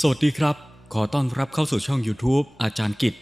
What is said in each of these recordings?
สวัสดีครับ ขอต้อนรับเข้าสู่ช่อง YouTube อาจารย์กิจ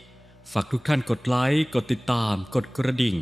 ฝากทุกท่านกดไลค์ กดติดตาม กดกระดิ่ง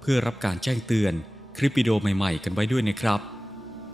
เพื่อรับการแจ้งเตือนคลิปวิดีโอใหม่ๆ กันไว้ด้วยนะครับ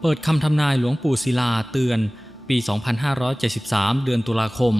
เปิดคำทำนายหลวงปู่ศิลาเตือน ปี 2573 เดือนตุลาคม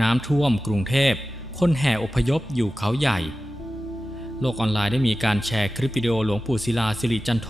น้ำท่วมกรุงเทพ คนแห่อพยพอยู่เขาใหญ่ โลกออนไลน์ได้มีการแชร์คลิปวิดีโอหลวงปู่ศิลาสิริจันโท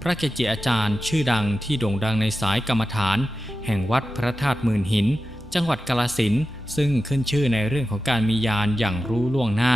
พระเกจิอาจารย์ชื่อดังที่โด่งดังในสายกรรมฐาน แห่งวัดพระธาตุหมื่นหิน จังหวัดกาลสินซึ่งขึ้นชื่อในเรื่องของการมียานอย่างรู้ล่วงหน้า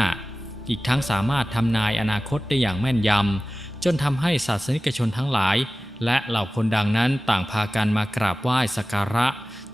อีกทั้งสามารถทำนายอนาคตได้อย่างแม่นยำ จนทำให้ศาสนิกชนทั้งหลาย และเหล่าคนดังนั้นต่างพากันมากราบไหว้สักการะ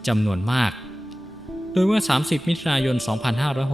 จำนวนมาก โดยเมื่อ 30 มิถุนายน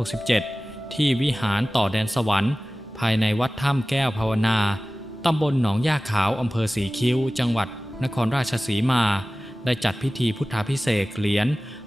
2567 ที่วิหารต่อแดนสวรรค์ ภายในวัดถ้ำแก้วภาวนาตำบลหนองย่าขาวอำเภอสีคิ้ว จังหวัดนครราชสีมา ได้จัดพิธีพุทธาพิเศษเหรียญ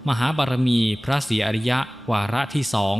มหาบารมีพระศรีอริยะวาระที่สอง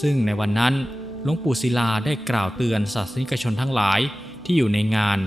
ซึ่งในวันนั้นหลวงปู่ศิลาได้กล่าวเตือนศาสนิกชนทั้งหลายที่อยู่ในงาน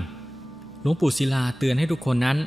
หลวงปู่ศิลาเตือนให้ทุกคนนั้น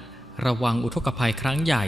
ระวังอุทกภัยครั้งใหญ่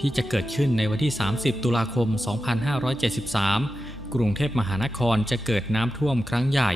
ที่จะเกิดขึ้นในวันที่ 30 ตุลาคม 2573 กรุงเทพมหานครจะเกิดน้ำท่วมครั้งใหญ่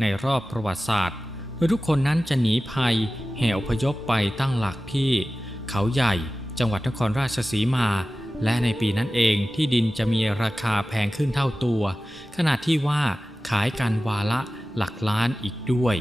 ในรอบประวัติศาสตร์ โดยทุกคนนั้นจะหนีภัย แห่อพยพไปตั้งหลักที่ เขาใหญ่ จังหวัดนครราชสีมา และในปีนั้นเองที่ดินจะมีราคาแพงขึ้นเท่าตัว ขณะที่ว่าขายกันวาละหลักล้านอีกด้วย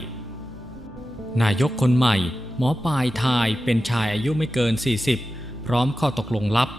นายกคนใหม่ หมอปลายทายเป็นชายอายุไม่เกิน 40 พร้อมข้อตกลงลับ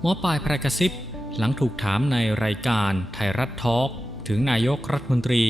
หมอปลายพระกระซิบหลังถูกถามในรายการไทยรัฐทอล์กถึงนายกรัฐมนตรี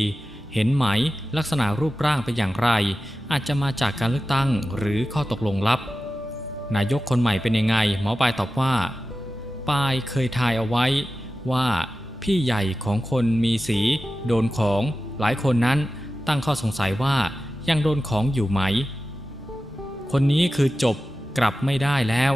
เห็นไหมลักษณะรูปร่างเป็นอย่างไร อาจจะมาจากการเลือกตั้งหรือข้อตกลงลับ นายกคนใหม่เป็นยังไง หมอปลายตอบว่า ปายเคยทายเอาไว้ว่าพี่ใหญ่ของคนมีสีโดนของหลายคนนั้นตั้งข้อสงสัยว่ายังโดนของอยู่ไหม คนนี้คือจบกลับไม่ได้แล้ว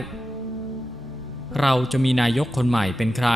เราจะมีนายกคนใหม่เป็นใคร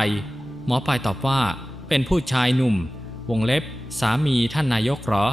หมอปลายตอบว่าเป็นผู้ชายหนุ่ม วงเล็บสามีท่านนายกหรอ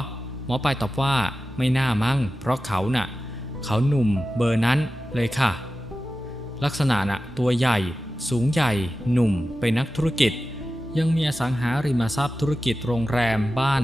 หมอปลายตอบว่าไม่น่ามั้งเพราะเขาน่ะ เขาหนุ่มเบอร์นั้นเลยค่ะ ลักษณะน่ะตัวใหญ่ สูงใหญ่ หนุ่ม เป็นนักธุรกิจ ยังมีอสังหาริมทรัพย์ธุรกิจโรงแรมบ้าน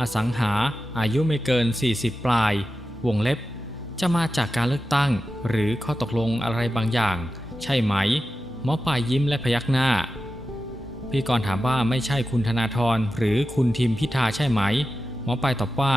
อสังหาอายุไม่เกิน 40 ปลาย วงเล็บ จะมาจากการเลือกตั้ง หรือข้อตกลงอะไรบางอย่าง ใช่ไหมหมอปลายยิ้มและพยักหน้า พี่กรณ์ถามว่าไม่ใช่คุณธนาธรหรือคุณทิมพิธาใช่ไหม หมอปลายตอบว่า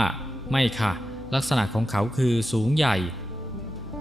ไม่ค่ะ ลักษณะของเขาคือสูงใหญ่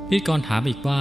พี่กรณ์ถามอีกว่า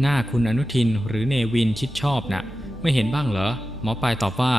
หน้าคุณอนุทินหรือเนวินชิดชอบนะ่ะ ไม่เห็นบ้างเหรอ หมอปลายตอบว่า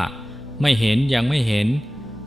ไม่เห็นยังไม่เห็น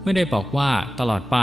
ไม่ได้บอกว่าตลอดไป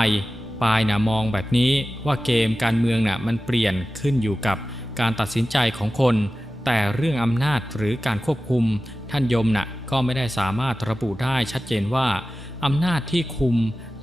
ปลายนะมองแบบนี้ว่าเกมการเมืองน่ะมันเปลี่ยนขึ้นอยู่กับการตัดสินใจของคน แต่เรื่องอำนาจหรือการควบคุม ท่านยมน่ะก็ไม่ได้สามารถระบุได้ชัดเจนว่าอำนาจที่คุม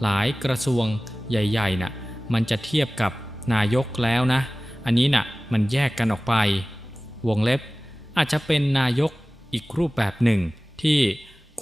หลายกระทรวงใหญ่ๆน่ะมันจะเทียบกับนายกแล้วนะ อันนี้น่ะมันแยกกันออกไป วงเล็บ อาจจะเป็นนายกอีกรูปแบบหนึ่ง ที่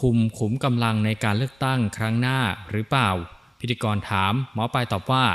คุมขุมกำลังในการเลือกตั้งครั้งหน้าหรือเปล่า พิธีกรถาม หมอปลายตอบว่า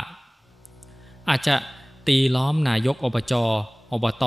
อาจจะตีล้อมนายกอบจอบต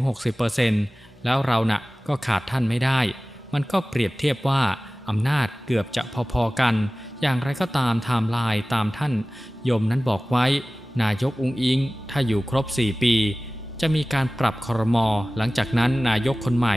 50-60%แล้วเราน่ะก็ขาดท่านไม่ได้ มันก็เปรียบเทียบว่าอำนาจเกือบจะพอๆกัน อย่างไรก็ตามไทม์ไลน์ตามท่าน ยมนั้นบอกไว้ นายกอุงอิง ถ้าอยู่ครบ 4 ปี จะมีการปรับคอรมอหลังจากนั้นนายกคนใหม่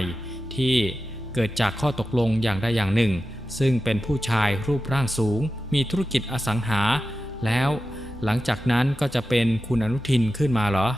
ที่เกิดจากข้อตกลงอย่างใดอย่างหนึ่ง ซึ่งเป็นผู้ชายรูปร่างสูง มีธุรกิจอสังหา แล้วหลังจากนั้นก็จะเป็นคุณอนุทินขึ้นมาเหรอ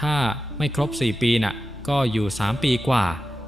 ถ้าไม่ครบ 4 ปีน่ะก็อยู่ 3 ปีกว่า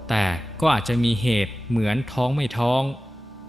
แต่ก็อาจจะมีเหตุเหมือนท้องไม่ท้อง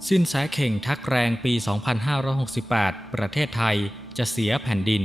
สิ้นแสเข่งทักแรงปี 2568 ประเทศไทยจะเสียแผ่นดิน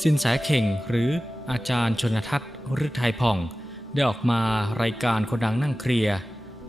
สินแสเข่งหรืออาจารย์ชนทัศน์ฤทัยผ่อง ได้ออกมารายการคนดังนั่งเคลียร์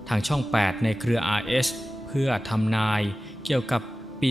ทางช่อง 8 ในเครือ RS เพื่อทำนายเกี่ยวกับปี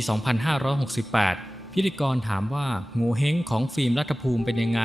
2568 พิธีกรถามว่างูเฮงของฟิล์มรัฐภูมิเป็นยังไง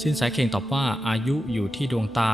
สินแสเข่งตอบว่าอายุอยู่ที่ดวงตา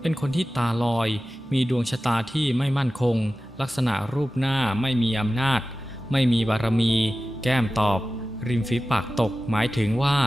เป็นคนที่ตาลอย มีดวงชะตาที่ไม่มั่นคง ลักษณะรูปหน้าไม่มีอำนาจ ไม่มีบารมี แก้มตอบ ริมฝีปากตกหมายถึงว่า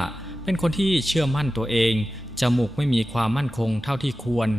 เป็นคนที่เชื่อมั่นตัวเอง จมูกไม่มีความมั่นคงเท่าที่ควร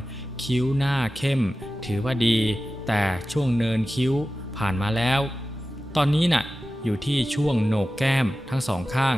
คิ้วหน้าเข้ม ถือว่าดี แต่ช่วงเนินคิ้วผ่านมาแล้ว ตอนนี้น่ะอยู่ที่ช่วงโหนกแก้มทั้งสองข้าง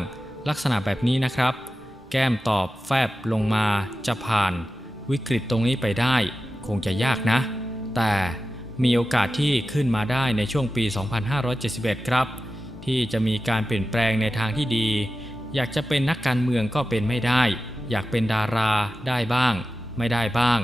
ลักษณะแบบนี้นะครับ แก้มตอบแฟบลงมาจะผ่าน วิกฤตตรงนี้ไปได้ คงจะยากนะ แต่มีโอกาสที่ขึ้นมาได้ในช่วงปี 2571 ครับ ที่จะมีการเปลี่ยนแปลงในทางที่ดี อยากจะเป็นนักการเมืองก็เป็นไม่ได้ อยากเป็นดาราได้บ้าง ไม่ได้บ้าง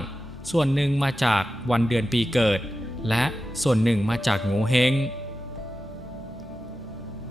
ส่วนหนึ่งมาจากวันเดือนปีเกิด และส่วนหนึ่งมาจากงูเฮง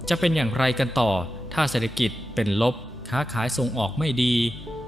จะเป็นอย่างไรกันต่อ ถ้าเศรษฐกิจเป็นลบ ค้าขายส่งออกไม่ดี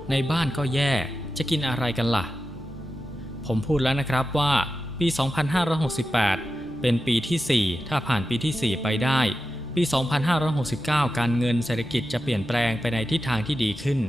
ในบ้านก็แย่ จะกินอะไรกันล่ะ ผมพูดแล้วนะครับว่าปี 2568 เป็นปีที่ 4 ถ้าผ่านปีที่ 4 ไปได้ ปี 2569 การเงินเศรษฐกิจจะเปลี่ยนแปลงไปในทิศทางที่ดีขึ้น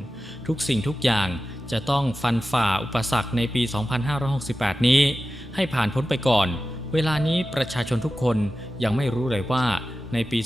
ทุกสิ่งทุกอย่างจะต้องฟันฝ่าอุปสรรคในปี 2568 นี้ ให้ผ่านพ้นไปก่อน เวลานี้ประชาชนทุกคนยังไม่รู้เลยว่าในปี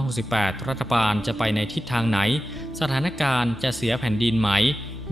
2568 รัฐบาลจะไปในทิศทางไหน สถานการณ์จะเสียแผ่นดินไหม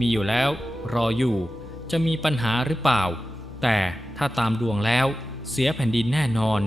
มีอยู่แล้วรออยู่ จะมีปัญหาหรือเปล่า แต่ถ้าตามดวงแล้วเสียแผ่นดินแน่นอน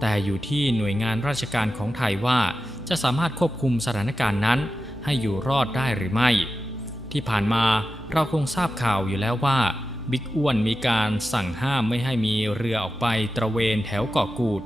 แต่อยู่ที่หน่วยงานราชการของไทยว่า จะสามารถควบคุมสถานการณ์นั้น ให้อยู่รอดได้หรือไม่ ที่ผ่านมาเราคงทราบข่าวอยู่แล้วว่าบิ๊กอ้วนมีการสั่งห้ามไม่ให้มีเรือออกไปตระเวนแถวเกาะกูด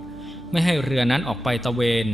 ไม่ให้เรือนั้นออกไปตระเวน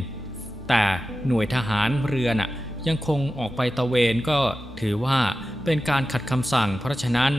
แต่หน่วยทหารเรือน่ะยังคงออกไปตระเวนก็ถือว่าเป็นการขัดคำสั่ง เพราะฉะนั้น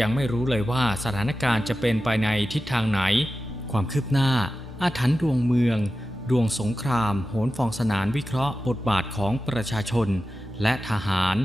ยังไม่รู้เลยว่าสถานการณ์จะเป็นไปในทิศทางไหน ความคืบหน้า อาถรรพ์ดวงเมือง ดวงสงคราม โหนฟองสนานวิเคราะห์บทบาทของประชาชนและทหาร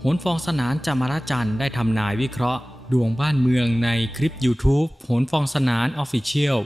โหนฟองสนานจามราจันทร์ได้ทำนายวิเคราะห์ ดวงบ้านเมืองในคลิป YouTube โหนฟองสนาน Official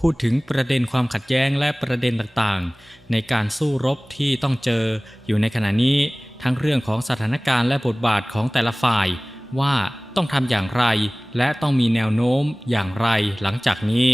พูดถึงประเด็นความขัดแย้งและประเด็นต่างๆ ในการสู้รบที่ต้องเจออยู่ในขณะนี้ ทั้งเรื่องของสถานการณ์และบทบาทของแต่ละฝ่าย ว่าต้องทำอย่างไร และต้องมีแนวโน้มอย่างไรหลังจากนี้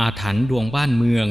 อาถรรพ์ดวงบ้านเมือง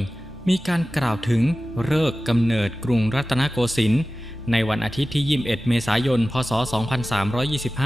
มีการกล่าวถึงเลิกษ์กำเนิดกรุงรัตนโกสินทร์ในวันอาทิตย์ที่ 21 เมษายน พศ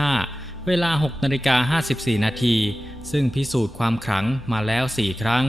2325 เวลา 6นาฬิกา54 นาที ซึ่งพิสูจน์ความขลังมาแล้ว 4 ครั้ง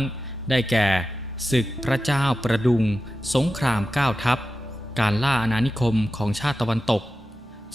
ได้แก่ ศึกพระเจ้าประดุง สงครามก้าทัพ การล่าอาณานิคมของชาติตะวันตก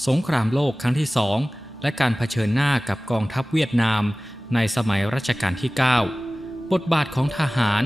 สงครามโลกครั้งที่สองและการเผชิญหน้ากับกองทัพเวียดนามในสมัยรัชกาลที่ 9 บทบาทของทหาร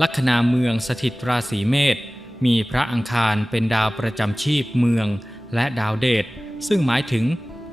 ลัคนาเมืองสถิตราศีเมษมีพระอังคารเป็นดาวประจำชีพเมืองและดาวเดชซึ่งหมายถึง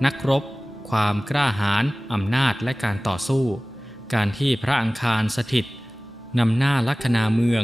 นักรบ ความกล้าหาญอำนาจและการต่อสู้ การที่พระอังคารสถิตนำหน้าลัคนาเมือง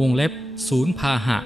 วงเล็บศูนย์พาหะ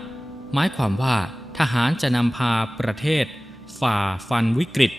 หมายความว่าทหารจะนำพาประเทศ ฝ่าฟันวิกฤต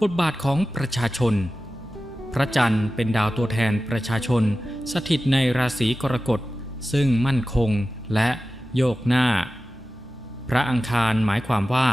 บทบาทของประชาชน พระจันทร์เป็นดาวตัวแทนประชาชน สถิตในราศีกรกฎซึ่งมั่นคงและโยกหน้า พระอังคารหมายความว่า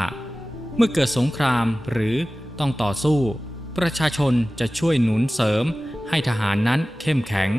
เมื่อเกิดสงครามหรือต้องต่อสู้ ประชาชนจะช่วยหนุนเสริมให้ทหารนั้นเข้มแข็ง